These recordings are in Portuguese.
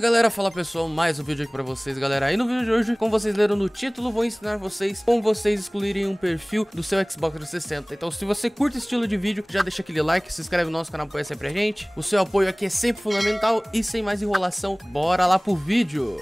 galera, fala pessoal, mais um vídeo aqui pra vocês galera. E no vídeo de hoje, como vocês leram no título, vou ensinar vocês como vocês excluírem um perfil do seu Xbox 360 Então se você curte esse estilo de vídeo, já deixa aquele like, se inscreve no nosso canal, apoia sempre a gente. O seu apoio aqui é sempre fundamental e sem mais enrolação, bora lá pro vídeo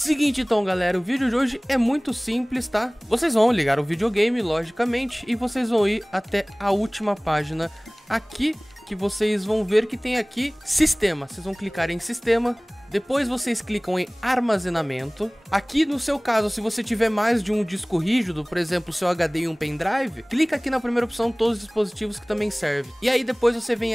Seguinte então galera, o vídeo de hoje é muito simples, tá? Vocês vão ligar o videogame, logicamente, e vocês vão ir até a última página aqui, que vocês vão ver que tem aqui sistema. Vocês vão clicar em sistema, depois vocês clicam em armazenamento. Aqui no seu caso, se você tiver mais de um disco rígido, por exemplo, seu HD e um pendrive, clica aqui na primeira opção todos os dispositivos que também serve. E aí depois você vem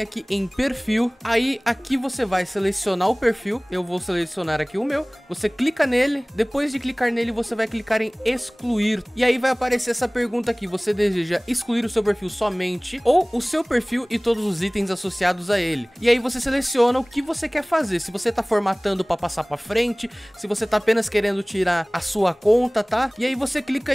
aqui em perfil. Aí aqui você vai selecionar o perfil. Eu vou selecionar aqui o meu. Você clica nele. Depois de clicar nele, você vai clicar em excluir. E aí vai aparecer essa pergunta aqui. Você deseja excluir o seu perfil somente ou o seu perfil e todos os itens associados a ele. E aí você seleciona o que você quer fazer. Se você está formatando formatando para passar para frente, se você tá apenas querendo tirar a sua conta, tá? E aí você clica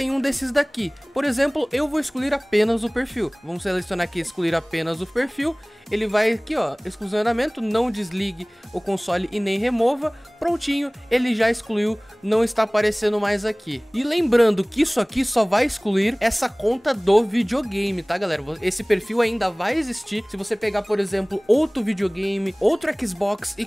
em um desses daqui. Por exemplo, eu vou excluir apenas o perfil. Vamos selecionar aqui excluir apenas o perfil. Ele vai aqui, ó, exclusionamento, não desligue o console e nem remova. Prontinho, ele já excluiu, não está aparecendo mais aqui. E lembrando que isso aqui só vai excluir essa conta do videogame, tá, galera? Esse perfil ainda vai existir. Se você pegar, por exemplo, outro videogame, outro Xbox e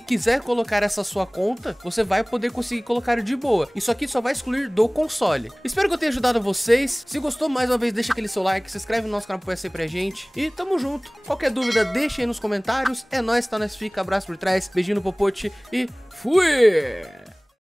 quiser colocar essa sua sua conta, você vai poder conseguir colocar de boa. Isso aqui só vai excluir do console. Espero que eu tenha ajudado vocês. Se gostou, mais uma vez, deixa aquele seu like, se inscreve no nosso canal para sempre a gente. E tamo junto. Qualquer dúvida, deixa aí nos comentários. É nóis, tá? Nós fica. Abraço por trás, beijinho no popote e fui!